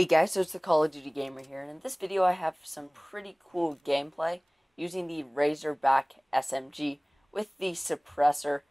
Hey guys, so it's the Call of Duty Gamer here, and in this video I have some pretty cool gameplay using the Razorback SMG with the suppressor,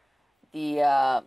the, uh,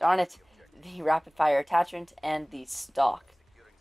darn it, the rapid fire attachment, and the stock.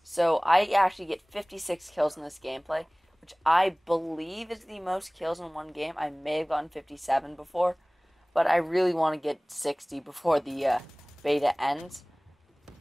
So I actually get 56 kills in this gameplay, which I believe is the most kills in one game. I may have gotten 57 before, but I really want to get 60 before the uh, beta ends.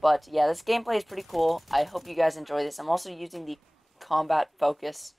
But yeah, this gameplay is pretty cool. I hope you guys enjoy this. I'm also using the combat focus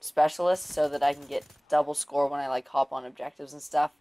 specialist so that I can get double score when I like hop on objectives and stuff.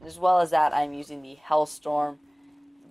And as well as that, I'm using the Hellstorm,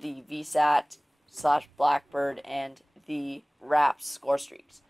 the VSAT slash Blackbird, and the RAPS score streaks.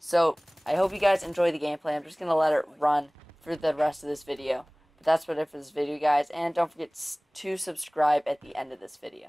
So I hope you guys enjoy the gameplay. I'm just gonna let it run for the rest of this video. But that's about it for this video, guys. And don't forget to subscribe at the end of this video.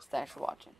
So thanks for watching.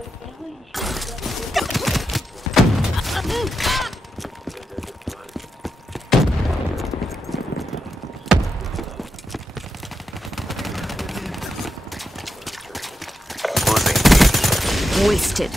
Losing B. Wasted.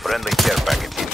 Friendly care package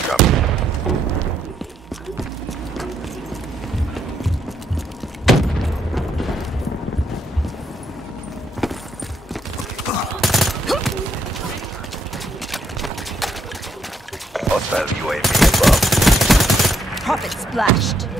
splashed.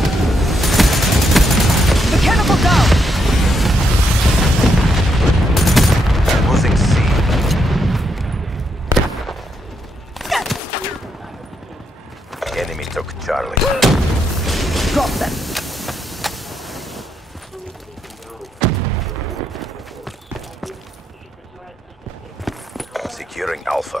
Securing Alpha.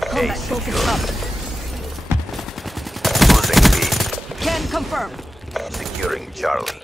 Combat focus up. Losing B. Can confirm. Securing Charlie.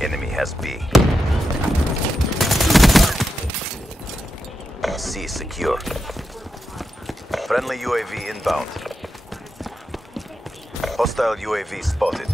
Enemy has B. C secure. Friendly UAV inbound. Hostile UAV spotted.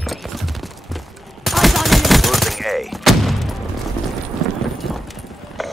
Eyes on enemy. Losing A.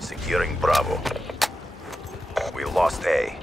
Securing Bravo. We lost A.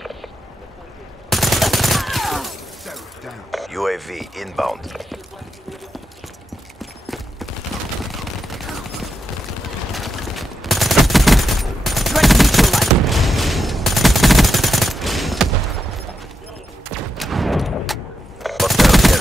UAV inbound.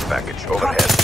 Package overhead.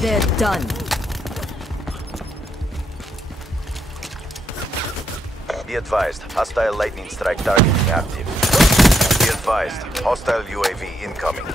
They're done. Be advised, hostile lightning strike targeting active. Be advised, hostile UAV incoming. Be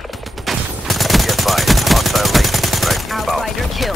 advised, hostile lightning strike inbound. Outrider kill.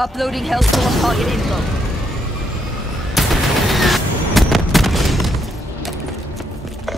Uploading Hellstorm target info.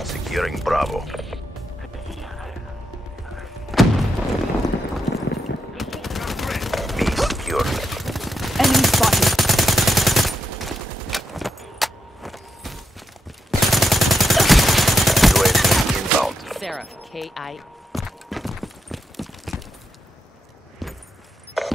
Securing Bravo. B secure. Enemy spotted. UAV inbound. Sarah, K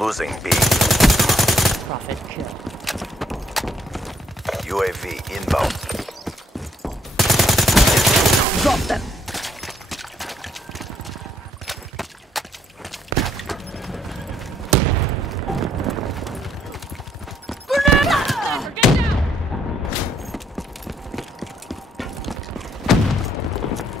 Losing B. Prophet kill. UAV inbound. Drop them.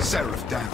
Seraph down.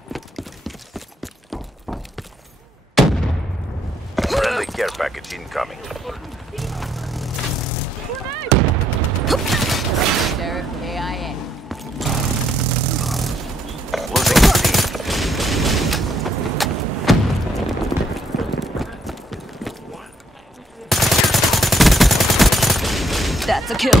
A kill.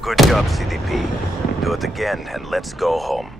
Good job, CDP. Do it again and let's go home.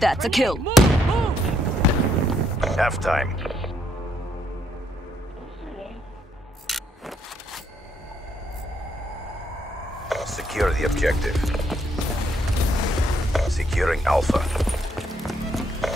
That's a kill. Halftime. Secure the objective. Securing Alpha.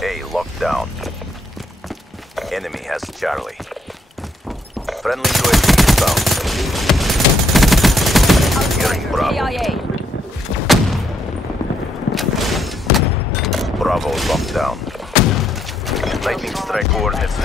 A locked down. Enemy has Charlie. Friendly UAV inbound. Securing Bravo. Bravo locked down. Lightning strike coordinates.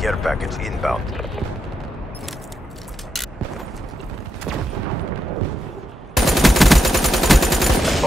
Care package inbound.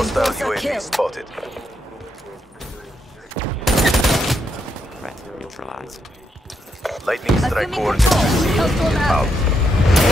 Hostile Enforcer UAV spotted. Threat neutralized. Lightning strike Assuming coordinates received. Hostile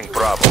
Losing Bravo.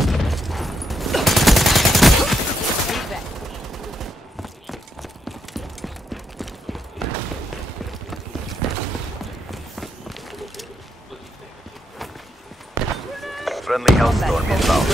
Friendly Hellstorm inbound.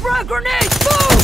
Frag grenade! Boom!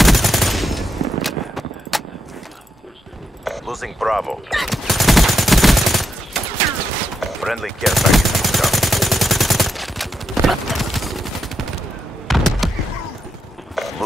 Losing Bravo. Friendly care package incoming.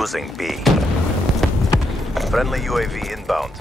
Losing B. Friendly UAV inbound.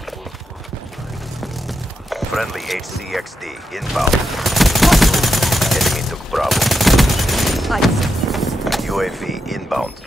Friendly HCXD inbound. Enemy took Bravo. UAV inbound.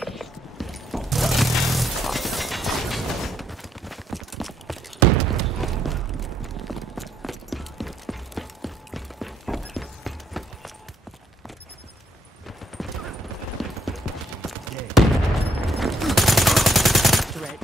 Threat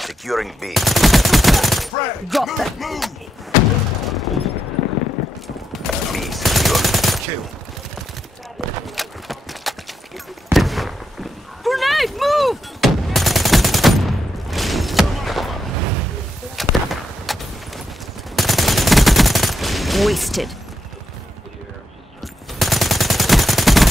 Securing B. Drop them. B secure. Kill. Grenade, move! Wasted.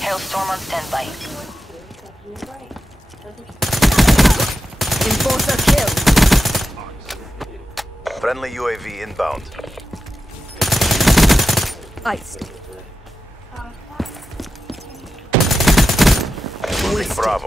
Hellstorm on standby. Enforcer kill. Friendly UAV inbound. Iced. Losing Wasted. Bravo.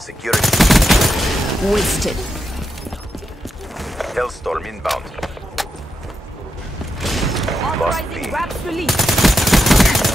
Securing Wasted. Hellstorm inbound. Lost B. Authorizing RAPS release.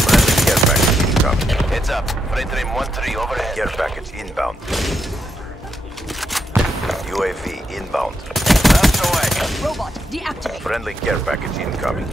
Friendly care package incoming. Heads up. Freight train 1-3 overhead. Care package inbound. UAV inbound. That's away. Robot deactivate. Friendly care package incoming.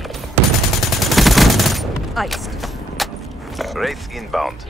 Iced. Wraith inbound.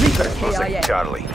Reaper KIA. Charlie.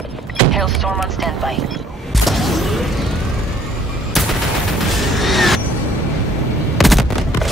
Hellstorm on standby.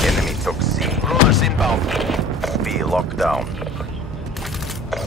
Enemy took C. Rollers inbound. B locked down.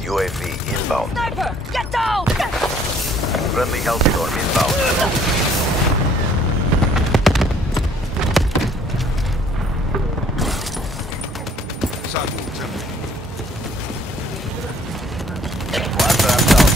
UAV inbound. Sniper, get down! Friendly Hellstorm inbound. Sidewalk temple. One wrapped out.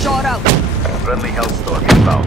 Shot out. Friendly Hellstorm inbound.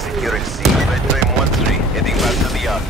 Securing C. Red Dream 1-3, heading back to the yard.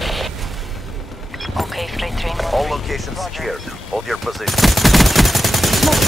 Okay, freight train. one All locations Roger. secured. Hold your position.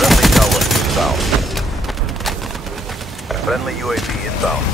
Friendly tower inbound. Friendly UAV inbound.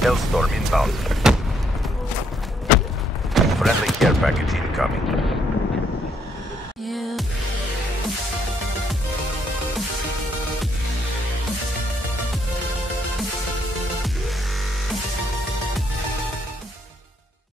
Hellstorm inbound. Friendly care package incoming.